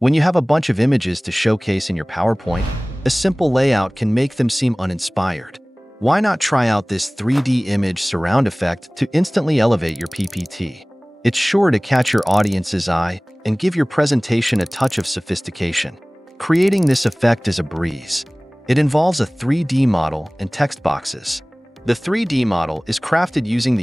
When you have a bunch of images to showcase in your PowerPoint, a simple layout can make them seem uninspired. Why not try out this 3D image surround effect to instantly elevate your PPT? It's sure to catch your audience's eye and give your presentation a touch of sophistication. Creating this effect is a breeze. It involves a 3D model and text boxes. The 3D model is crafted using the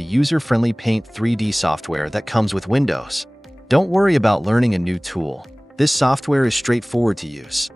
user-friendly Paint 3D software that comes with Windows. Don't worry about learning a new tool. This software is straightforward to use.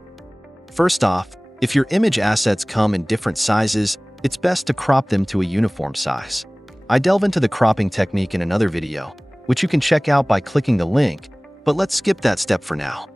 First off, if your image assets come in different sizes, it's best to crop them to a uniform size. I delve into the cropping technique in another video, which you can check out by clicking the link, but let's skip that step for now.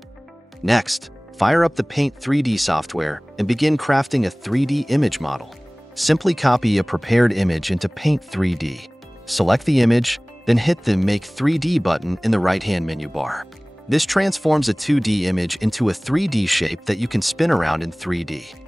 Next, fire up the Paint 3D software and begin crafting a 3D image model. Simply copy a prepared image into Paint 3D. Select the image, then hit the Make 3D button in the right-hand menu bar. This transforms a 2D image into a 3D shape that you can spin around in 3D.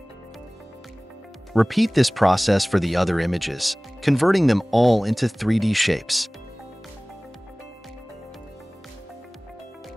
Repeat this process for the other images, converting them all into 3D shapes.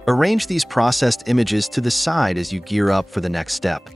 Arrange these processed images to the side as you gear up for the next step.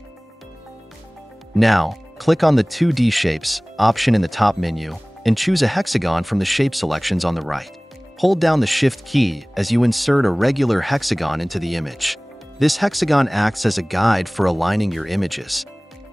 Now, click on the 2D Shapes option in the top menu and choose a hexagon from the shape selections on the right. Hold down the Shift key as you insert a regular hexagon into the image. This hexagon acts as a guide for aligning your images.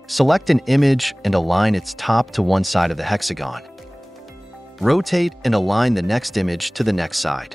Select an image and align its top to one side of the hexagon. Rotate and align the next image to the next side.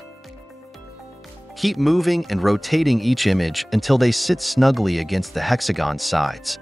Keep moving and rotating each image until they sit snugly against the hexagon sides.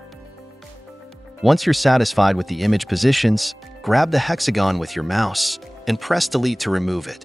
Once you're satisfied with the image positions, grab the hexagon with your mouse and press delete to remove it.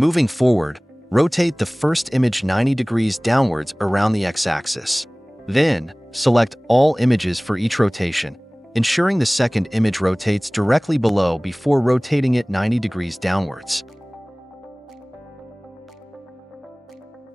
Moving forward, rotate the first image 90 degrees downwards around the x-axis. Then, select all images for each rotation, ensuring the second image rotates directly below before rotating it 90 degrees downwards.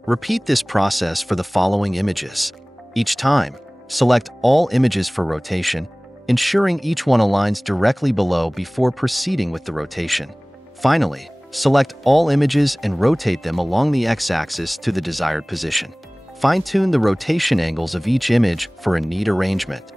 Repeat this process for the following images. Each time, select all images for rotation, ensuring each one aligns directly below before proceeding with the rotation. Finally, select all images and rotate them along the x-axis to the desired position. Fine-tune the rotation angles of each image for a neat arrangement.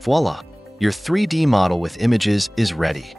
Voila! Your 3D model with images is ready.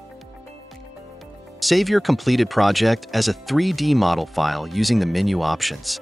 Save your completed project as a 3D model file using the menu options.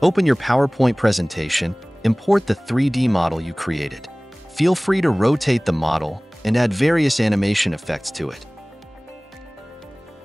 Open your PowerPoint presentation, import the 3D model you created. Feel free to rotate the model and add various animation effects to it.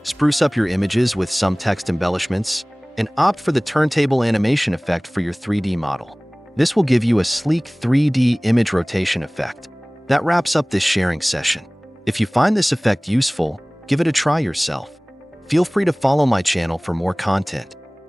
Spruce up your images with some text embellishments, and opt for the turntable animation effect for your 3D model. This will give you a sleek 3D image rotation effect. That wraps up this sharing session. If you find this effect useful, give it a try yourself. Feel free to follow my channel for more content.